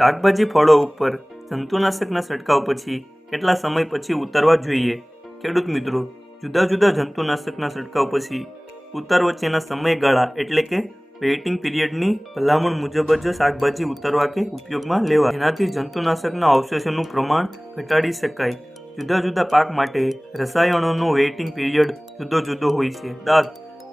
શાકભાજી ફળો ઉપર જંતુનાશકના છંટકાવ પછી કેટલા સમય પછી ઉતારવા જોઈએ? ખેડૂત મિત્રો, જુદા જુદા જંતુનાશકના છંટકાવ પછી ઉતાર વચ્ચેના સમયગાળા એટલે કે વેઇટિંગ પીરિયડની ભલામણ મુજબ જ શાકભાજી ઉતારવા કે ઉપયોગમાં લેવા. જેનાથી જંતુનાશકના અવશેષોનું પ્રમાણ ઘટાડી શકાય. જુદા જુદા પાક માટે રસાયણોનો વેઇટિંગ પીરિયડ જુદો જુદો હોય છે. દાંત,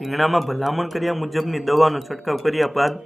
રીંગણામાં ભલામણ કર્યા મુજબની દવાનો છંટકાવ કર્યા બાદ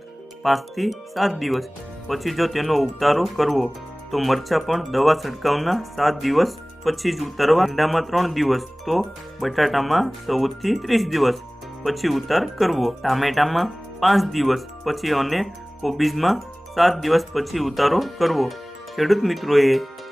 પાંચથી સાત દિવસ. પછી જો તેનો ઉતારો કરવો, તો મરચાં પણ દવા છંટકાવના સાત દિવસ પછી જ ઉતારવા. ભીંડામાં ત્રણ દિવસ, તો બટાટામાં ચૌદથી ત્રીસ દિવસ પછી ઉતાર કરવો. ટામેટામાં પાંચ દિવસ પછી અને કોબીજમાં સાત દિવસ પછી ઉતારો કરવો. ખેડૂત મિત્રોએ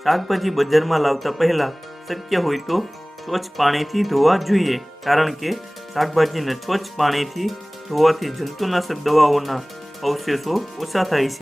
શાકભાજી બજારમાં લાવતા પહેલાં શક્ય હોય તો સ્વચ્છ પાણીથી ધોવા જોઈએ, કારણ કે શાકભાજીને સ્વચ્છ પાણીથી ધોવાથી જંતુનાશક દવાઓના અવશેષો ઓછા થાય છે.